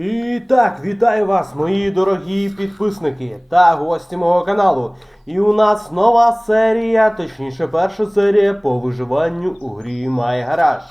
І так, вітаю вас, мої дорогі підписники та гості мого каналу. І у нас нова серія, точніше, перша серія по виживанню у грі My Garage.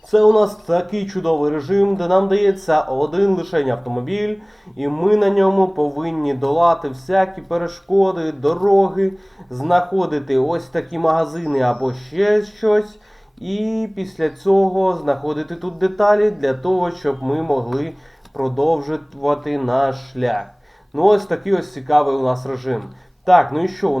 Це у нас такий чудовий режим, де нам дається один лишень автомобіль, і ми на ньому повинні долати всякі перешкоди, дороги, знаходити ось такі магазини або ще щось. І після цього знаходити тут деталі для того, щоб ми могли продовжувати наш шлях. Ну, ось такий ось цікавий у нас режим. Так, ну і що? У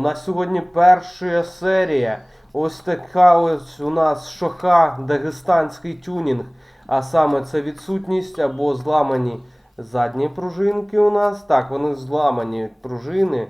нас сьогодні перша серія. Ось така ось у нас шоха дагестанський тюнінг. А саме це відсутність або зламані задні пружинки у нас. Так, вони зламані пружини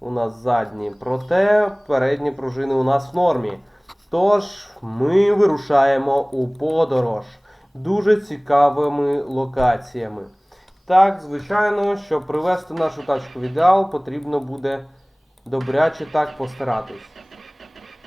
у нас задні. Проте передні пружини у нас в нормі. Тож, ми вирушаємо у подорож дуже цікавими локаціями. Так, звичайно, щоб привести нашу тачку в ідеал, потрібно буде добряче так постаратись.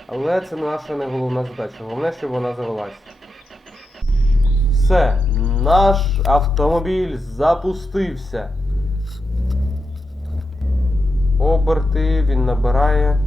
Але це наша не головна задача. Головне, щоб вона завелась. Все, наш автомобіль запустився. Оберти він набирає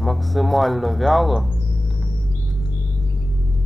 максимально вяло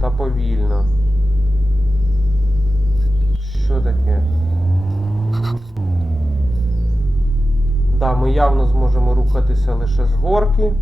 та повільно. Що таке? Да, ми явно зможемо рухатися лише з горки.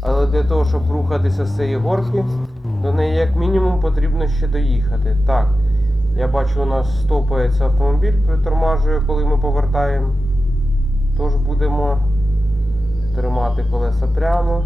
Але для того, щоб рухатися з цієї горки, до неї як мінімум потрібно ще доїхати. Так, я бачу, у нас стопається автомобіль, притормажує, коли ми повертаємо. Тож будемо тримати колеса прямо.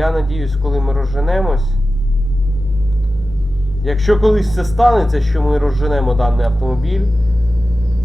Я надіюсь, коли ми розженемось. Якщо колись це станеться, що ми розженемо даний автомобіль,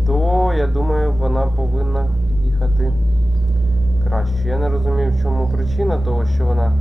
то я думаю, вона повинна їхати краще. Я не розумію, в чому причина того, що вона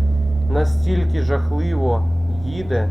настільки жахливо їде.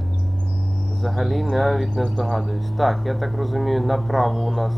Взагалі навіть не здогадуюсь. Так, я так розумію, направо у нас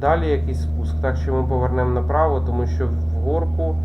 далі якийсь спуск. Так що ми повернемо направо, тому що в горку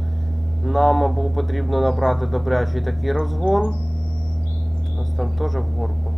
нам або потрібно набрати добрячий такий розгон. Ось там теж в горку.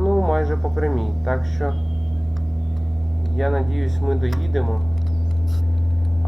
Ну, майже по прямій. Так що я надіюсь, ми доїдемо.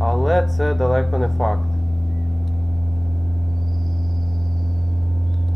Але це далеко не факт.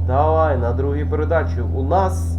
Давай на другій передачі. У нас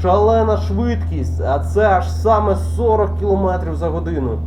шалена швидкість, а це аж саме 40 км за годину.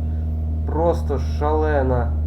Просто шалена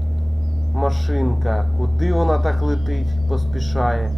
машинка. Куди вона так летить, поспішає.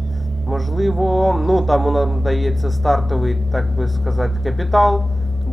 Можливо, ну там вона дається стартовий, так би сказати, капітал.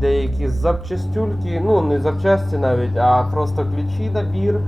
Деякі запчастюльки, ну не запчасті навіть, а просто ключі набір.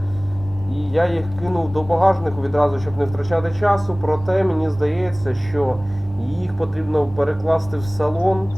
І я їх кинув до багажнику відразу, щоб не втрачати часу. Проте мені здається, що їх потрібно перекласти в салон,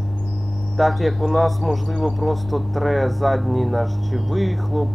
так як у нас, можливо, просто тре задній наш чи вихлоп,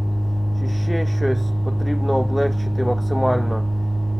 чи ще щось. Потрібно облегчити максимально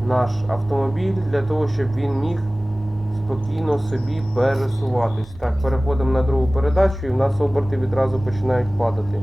наш автомобіль для того, щоб він міг спокійно собі пересуватись. Так, переходимо на другу передачу і в нас оберти відразу починають падати.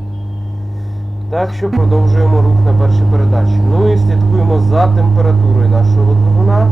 Так що продовжуємо рух на першій передачі. Ну і слідкуємо за температурою нашого двигуна.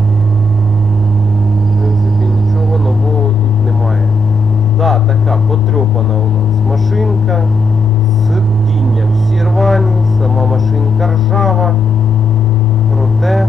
В принципі, нічого нового тут немає. Да, така потрьопана у нас машинка. Сидіння всі рвані, сама машинка ржава. Проте,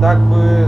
так би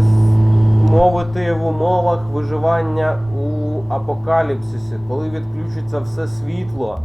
мовити, в умовах виживання у апокаліпсисі, коли відключиться все світло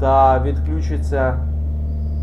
та відключиться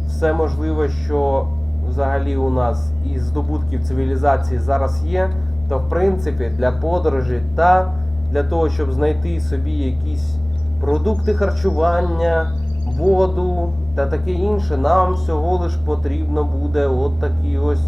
все можливе, що взагалі у нас із здобутків цивілізації зараз є, то в принципі для подорожі та для того, щоб знайти собі якісь продукти харчування, воду та таке інше, нам всього лиш потрібно буде от такий ось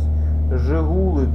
жигулик,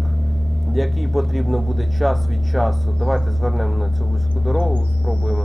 який потрібно буде час від часу. Давайте звернемо на цю вузьку дорогу, спробуємо.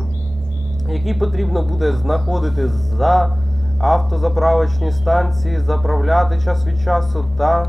Який потрібно буде знаходити за автозаправочні станції, заправляти час від часу та,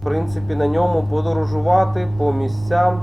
в принципі, на ньому подорожувати по місцям,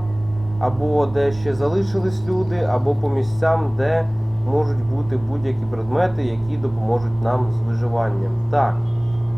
або де ще залишились люди, або по місцям, де можуть бути будь-які предмети, які допоможуть нам з виживанням. Так,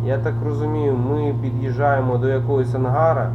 я так розумію, ми під'їжджаємо до якогось ангара.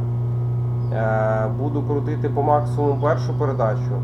Е, Буду крутити по максимуму першу передачу.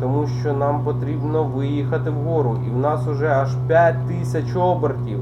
тому що нам потрібно виїхати вгору. І в нас уже аж 5 тисяч обертів.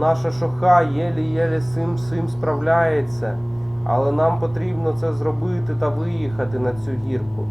Наша шоха єлі-єлі з цим всім справляється. Але нам потрібно це зробити та виїхати на цю гірку.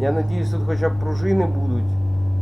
Я надіюсь, тут хоча б пружини будуть,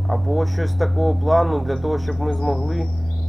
або щось такого плану для того, щоб ми змогли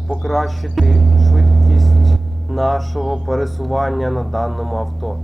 покращити швидкість нашого пересування на даному авто.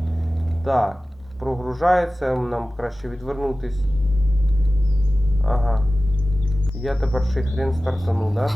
Так, прогружається, нам краще відвернутись. Ага. Я тепер ще хрен стартану, да?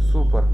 Супер.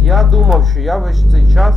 Я думав, що я весь цей час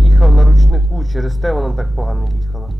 їхав на ручнику, через те вона так погано їхала.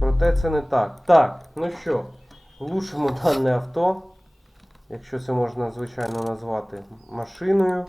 Проте це не так. Так, ну що, глушимо дане авто, якщо це можна звичайно назвати машиною,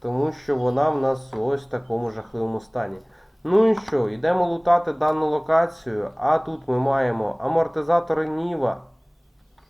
тому що вона в нас ось в такому жахливому стані. Ну і що, йдемо лутати дану локацію, а тут ми маємо амортизатори Ніва,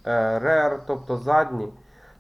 е, рер, тобто задні,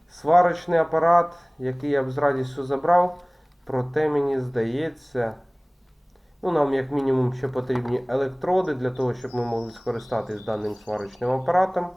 сварочний апарат, який я б з радістю забрав, проте мені здається. Ну, нам як мінімум ще потрібні електроди для того, щоб ми могли скористатись даним сварочним апаратом.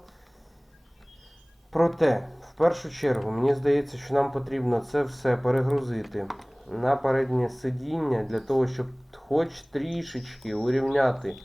Проте, в першу чергу, мені здається, що нам потрібно це все перегрузити на переднє сидіння для того, щоб хоч трішечки урівняти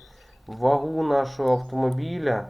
вагу нашого автомобіля.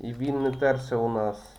І він не терся у нас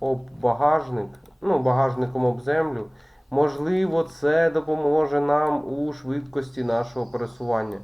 об багажник, ну, багажником об землю. Можливо, це допоможе нам у швидкості нашого пересування.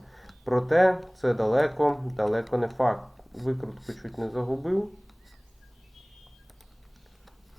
Проте це далеко, далеко не факт. Викрутку чуть не загубив.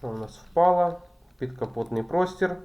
Вона у нас впала. Підкапотний простір.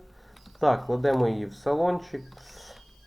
Так, кладемо її в салончик.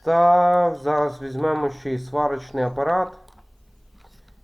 Та зараз візьмемо ще й сварочний апарат.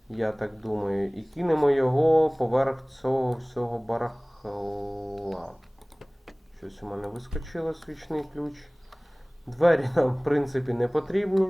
Я так думаю. І кинемо його поверх цього всього барахла. Щось у мене вискочило свічний ключ. Двері нам, в принципі, не потрібні.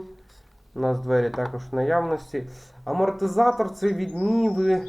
У нас двері також в наявності. Амортизатор це від Ніви.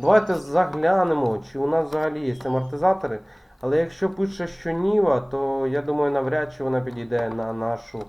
Давайте заглянемо, чи у нас взагалі є амортизатори. Але якщо пише, що Ніва, то я думаю, навряд чи вона підійде на нашу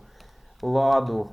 ладу,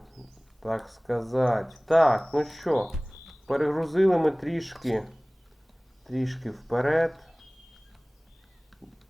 так сказати. Так, ну що, перегрузили ми трішки, трішки вперед.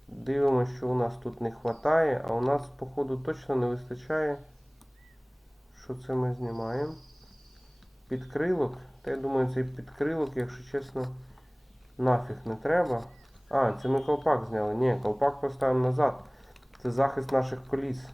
Дивимося, що у нас тут не вистачає, а у нас, походу, точно не вистачає. Що це ми знімаємо? Підкрилок. Та я думаю, цей підкрилок, якщо чесно, нафіг не треба. А, це ми колпак зняли. Ні, колпак поставимо назад. Це захист наших коліс.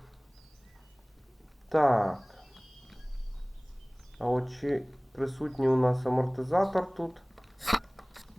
Так. А от чи присутній у нас амортизатор тут?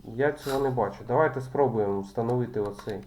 Я цього не бачу. Давайте спробуємо встановити оцей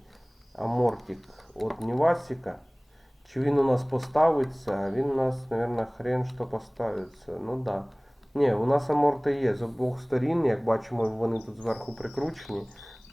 амортик от Нівасіка. Чи він у нас поставиться? Він у нас, мабуть, хрен що поставиться. Ну да. Ні, у нас аморти є з обох сторін, як бачимо, вони тут зверху прикручені.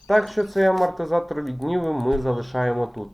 Так що цей амортизатор від Ніви ми залишаємо тут.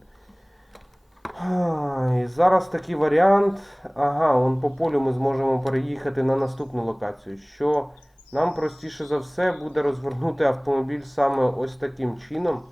І зараз такий варіант. Ага, он по полю ми зможемо переїхати на наступну локацію. Що нам простіше за все буде розвернути автомобіль саме ось таким чином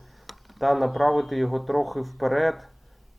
та направити його трохи вперед,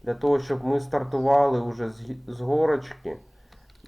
для того, щоб ми стартували уже з, з горочки.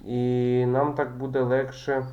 І нам так буде легше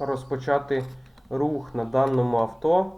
розпочати рух на даному авто.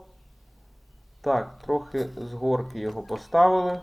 Так, трохи з горки його поставили.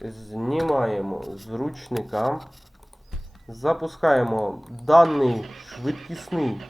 Знімаємо з ручника. Запускаємо даний швидкісний,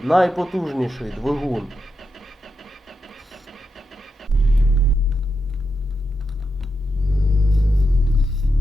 найпотужніший двигун.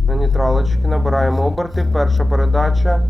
На нейтралочки набираємо оберти. Перша передача.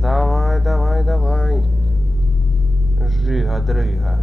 Давай, давай, давай. Жига-дрига.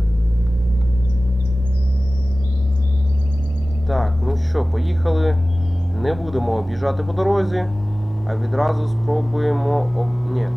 Так, ну що, поїхали. Не будемо об'їжджати по дорозі, а відразу спробуємо. Об... Ні,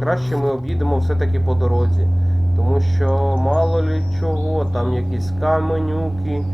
краще ми об'їдемо все-таки по дорозі. Тому що мало лі чого, там якісь каменюки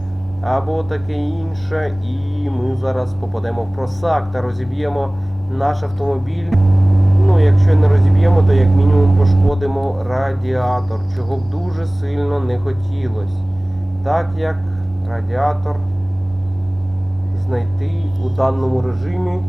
або таке інше, і ми зараз попадемо в просак та розіб'ємо наш автомобіль. Ну, якщо не розіб'ємо, то як мінімум пошкодимо радіатор, чого б дуже сильно не хотілося. Так як радіатор знайти у даному режимі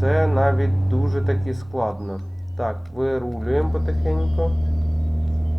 це навіть дуже таки складно. Так, вирулюємо потихеньку.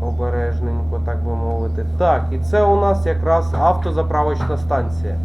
Обережненько, так би мовити. Так, і це у нас якраз автозаправочна станція.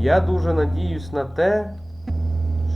Я дуже надіюсь на те,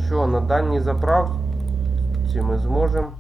що на даній заправці ми зможемо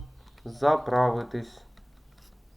заправитись.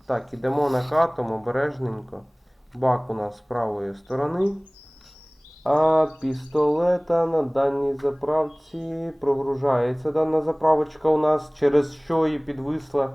Так, ідемо накатом обережненько. Бак у нас з правої сторони. А пістолета на даній заправці прогружається дана заправочка у нас, через що і підвисла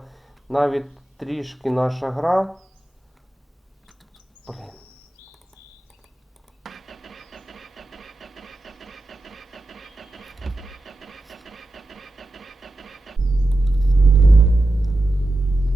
навіть трішки наша гра. Блін.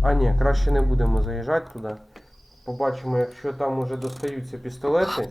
А ні, краще не будемо заїжджати туди. Побачимо, якщо там уже достаються пістолети,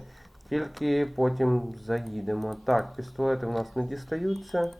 тільки потім заїдемо. Так, пістолети в нас не дістаються.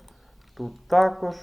Тут також.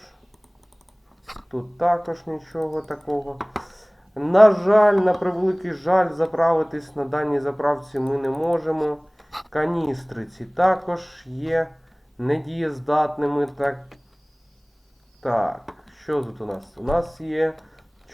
Тут також нічого такого. На жаль, на превеликий жаль, заправитись на даній заправці ми не можемо. Каністри ці також є недієздатними. Так, так, що тут у нас? У нас є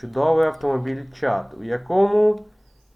чудовий автомобіль чат, у якому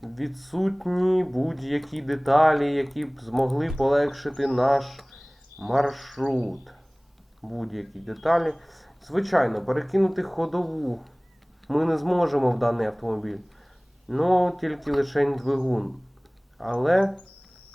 відсутні будь-які деталі, які б змогли полегшити наш маршрут. Будь-які деталі. Звичайно, перекинути ходову ми не зможемо в даний автомобіль. Ну, тільки лише двигун. Але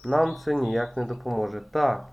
нам це ніяк не допоможе. Так.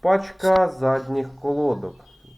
Пачка задніх колодок.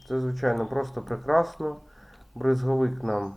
Це, звичайно, просто прекрасно. Бризговик нам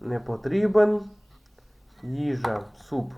не потрібен. Їжа, суп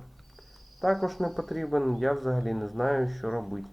також не потрібен. Я взагалі не знаю, що робити.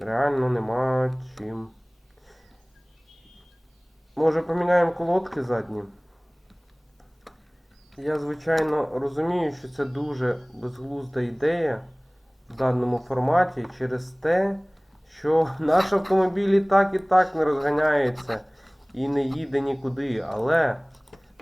Реально нема чим. Може поміняємо колодки задні? Я, звичайно, розумію, що це дуже безглузда ідея в даному форматі через те, що наш автомобіль і так і так не розганяється і не їде нікуди. Але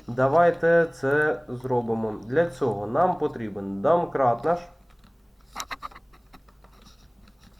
давайте це зробимо. Для цього нам потрібен домкрат наш.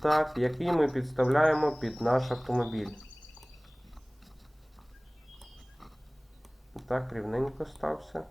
Так, який ми підставляємо під наш автомобіль. Так, рівненько стався.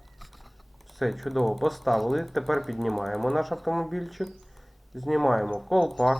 Все, чудово, поставили. Тепер піднімаємо наш автомобільчик. Знімаємо колпак.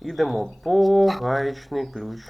Ідемо по гаєчний ключ.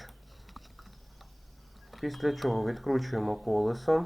Після чого відкручуємо колесо.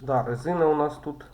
Да, резина у нас тут.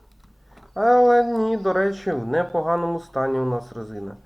Але ні, до речі, в непоганому стані у нас резина.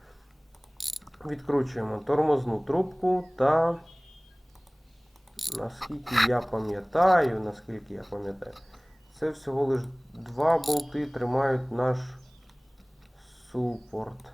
Відкручуємо тормозну трубку та. Наскільки я пам'ятаю, наскільки я пам'ятаю, це всього лиш два болти тримають наш супорт.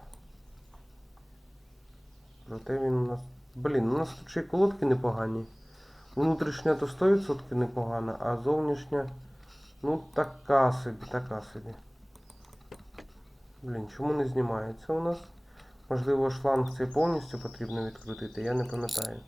Проте він у нас. Блін, у нас тут ще й колодки непогані. Внутрішня то 100% непогана, а зовнішня. Ну, така собі, така собі. Блін, чому не знімається у нас? Можливо, шланг цей повністю потрібно відкрутити, я не пам'ятаю.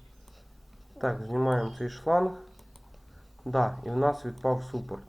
Так, знімаємо цей шланг. Да, і в нас відпав супорт.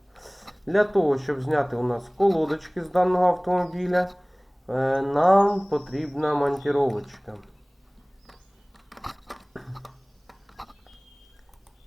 Для того, щоб зняти у нас колодочки з даного автомобіля, е, нам потрібна монтіровочка.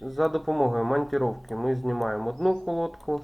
За допомогою монтіровки ми знімаємо одну колодку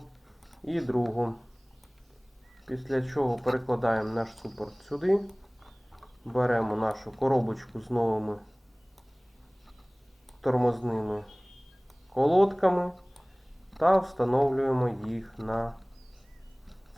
і другу. Після чого перекладаємо наш супорт сюди. Беремо нашу коробочку з новими тормозними колодками та встановлюємо їх на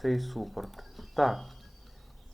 цей супорт. Так,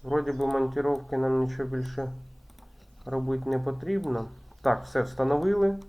вроді би монтировки нам нічого більше робити не потрібно. Так, все встановили.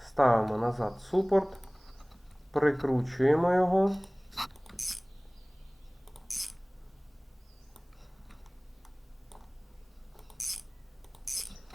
Ставимо назад супорт, прикручуємо його.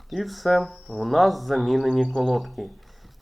І все, у нас замінені колодки.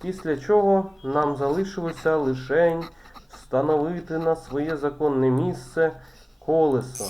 Після чого нам залишилося лише встановити на своє законне місце колесо.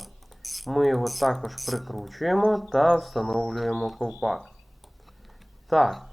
Ми його також прикручуємо та встановлюємо ковпак. Так.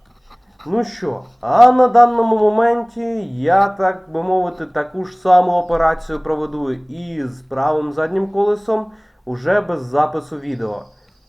Ну що, а на даному моменті я, так би мовити, таку ж саму операцію проведу і з правим заднім колесом уже без запису відео.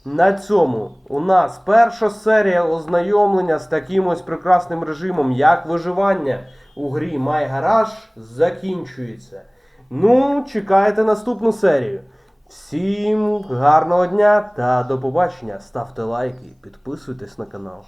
На цьому у нас перша серія ознайомлення з таким ось прекрасним режимом, як виживання у грі My Garage закінчується. Ну, чекайте наступну серію. Всім гарного дня та до побачення. Ставте лайки, підписуйтесь на канал.